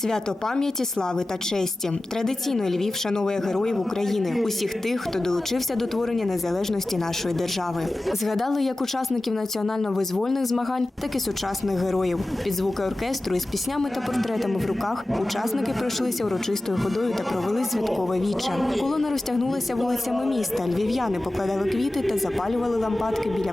Свято пам'яті, слави та честі. Традиційно Львів вшановує героїв України, усіх тих, хто долучився до творення незалежності нашої держави. Згадали як учасників національно-визвольних змагань, так і сучасних героїв. Під звуки оркестру із піснями та портретами в руках учасники пройшлися урочистою ходою та провели святкове віче. Колона розтягнулася вулицями міста. Львів'яни покладали квіти та запалювали лампадки біля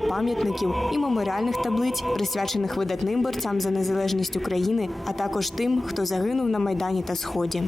пам'ятників і меморіальних таблиць, присвячених видатним борцям за незалежність України, а також тим, хто загинув на майдані та сході.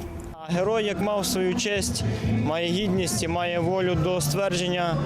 Герой, як мав свою честь, має гідність і має волю до ствердження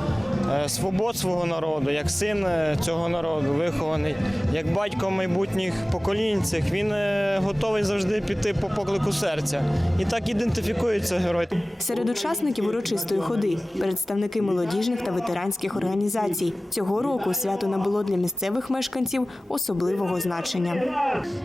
е, свобод свого народу, як син е, цього народу, вихований, як батько майбутніх поколінь цих, він е, готовий завжди піти по поклику серця. І так ідентифікується герой. Серед учасників урочистої ходи представники молодіжних та ветеранських організацій. Цього року свято набуло для місцевих мешканців особливого значення.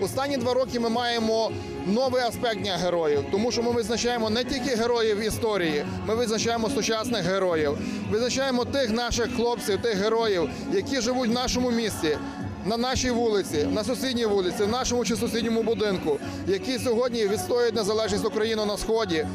Останні два роки ми маємо новий аспект Дня героїв, тому що ми визначаємо не тільки героїв історії, ми визначаємо сучасних героїв, визначаємо тих наших хлопців, тих героїв, які живуть в нашому місті. На нашій вулиці, на сусідній вулиці, в нашому чи сусідньому будинку, які сьогодні відстоюють незалежність України на сході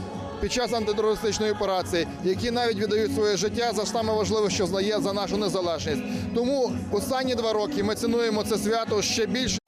під час антитерористичної операції, які навіть віддають своє життя за саме важливе, що знає за нашу незалежність. Тому останні два роки ми цінуємо це свято ще більше.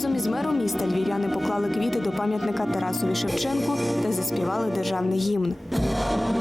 Разом із мером міста львів'яни поклали квіти до пам'ятника Тарасові Шевченку та заспівали державний гімн.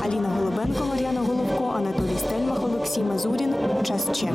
Аліна Голубенко, Мар'яна Головко, Анатолій Стельмах, Олексій Мазурін. Час ще.